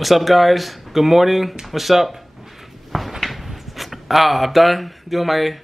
What's up, guys? Good morning. What's up? Uh, I'm done doing my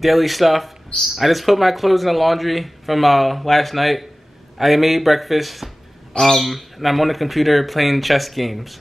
daily stuff. I just put my clothes in the laundry from uh, last night. I made breakfast, um, and I'm on the computer playing chess games.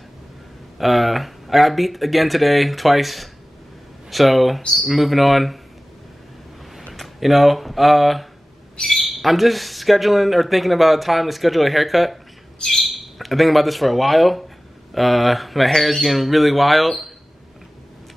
Uh, I got beat again today, twice. So, moving on. You know, uh, I'm just scheduling or thinking about a time to schedule a haircut. I've been thinking about this for a while. Uh, my hair is getting really wild.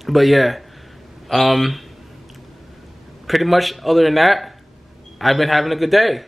But yeah, um, pretty much other than that, I've been having a good day.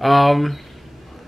Um,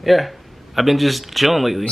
yeah, I've been just chilling lately.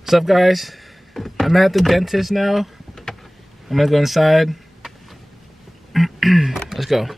What's up, guys? I'm at the dentist now. I'm gonna go inside. Let's go.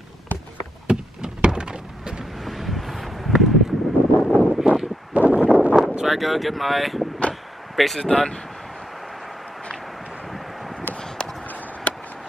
So I go get my braces done.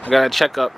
I got a checkup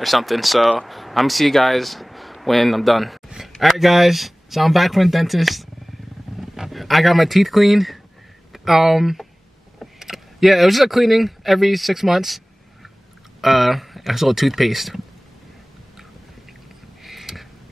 or something, so I'm gonna see you guys when I'm done. All right, guys. So I'm back from the dentist. I got my teeth cleaned. Um, yeah, it was just a cleaning every six months. Uh, I sold toothpaste.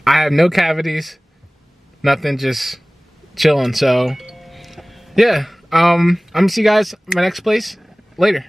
I have no cavities, nothing, just chilling. So, yeah, um, I'm gonna see you guys my next place later.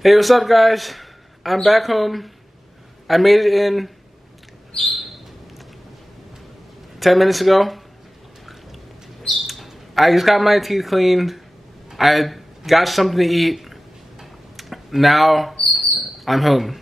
Hey, what's up, guys? I'm back home. I made it in 10 minutes ago. I just got my teeth cleaned. I got something to eat. Now I'm home.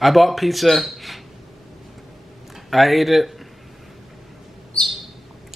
I bought pizza. I ate it.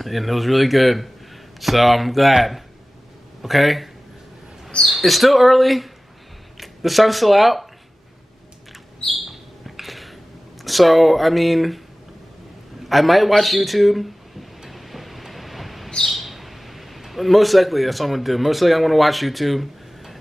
And it was really good. So I'm glad. Okay? It's still early. The sun's still out. So, I mean, I might watch YouTube. Most likely, that's what I'm gonna do. Most likely, I'm gonna watch YouTube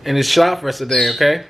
and it's shot for us today, okay?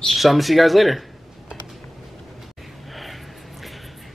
So, I'm gonna see you guys later.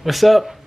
What's up?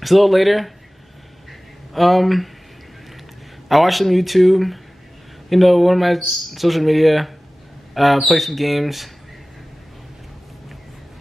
It's a little later. Um, I watched some YouTube. You know, one of my social media. Uh, play some games.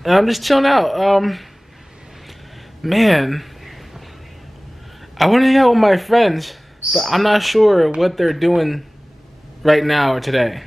And I'm just chilling out. Um, man, I want to hang out with my friends, but I'm not sure what they're doing right now or today.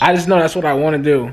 I just know that's what I want to do.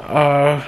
Uh,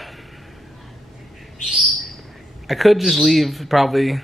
I could just leave probably.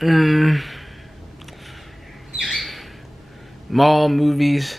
Mm, mall, movies,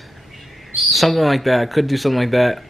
something like that. I could do something like that.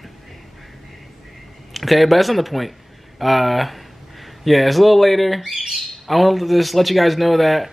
Okay, but that's not the point. Uh, yeah, it's a little later. I want to just let you guys know that,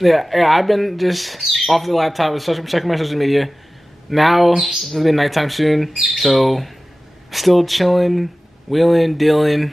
yeah, yeah I've been just off the laptop, checking my social media. Now, to be nighttime soon, so still chilling, wheeling, dealing,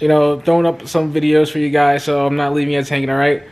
you know, throwing up some videos for you guys, so I'm not leaving you guys hanging, alright?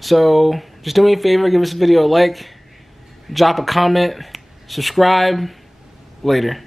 So, just do me a favor, give this video a like, drop a comment, subscribe, later.